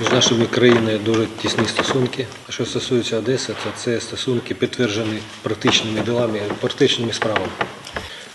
Між нашими країнами дуже тісні стосунки. А що стосується Одеси, то це стосунки підтверджені практичними ділами, практичними справами.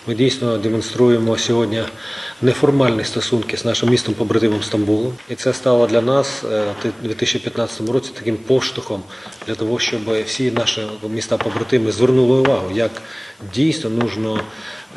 Ми дійсно демонструємо сьогодні неформальні стосунки з нашим містом побратимом Стамбулом. І це стало для нас е, у 2015 році таким поштовхом для того, щоб всі наші міста побратими звернули увагу, як дійсно нужно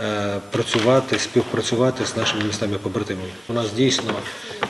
е, працювати, співпрацювати з нашими містами побратимами. У нас дійсно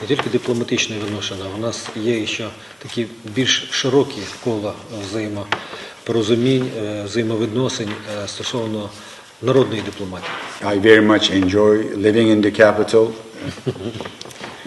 не тільки дипломатичне відношення, у нас є ще такі більш широкі кола взаємопорозумінь, е, взаємовідносин стосовно народної дипломатії. I very much enjoy living in the capital,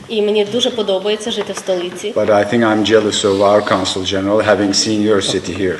І мені дуже подобається жити в столиці. but I think I'm jealous of our consul general having seen your city here.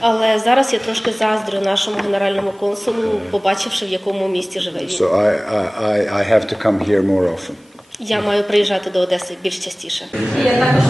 Але зараз я трошки заздрю нашому генеральному консулу, побачивши в якому місті живе він. so I, I, I- I have to come here more often. Я маю приїжджати до Одеси більш частіше. Я також.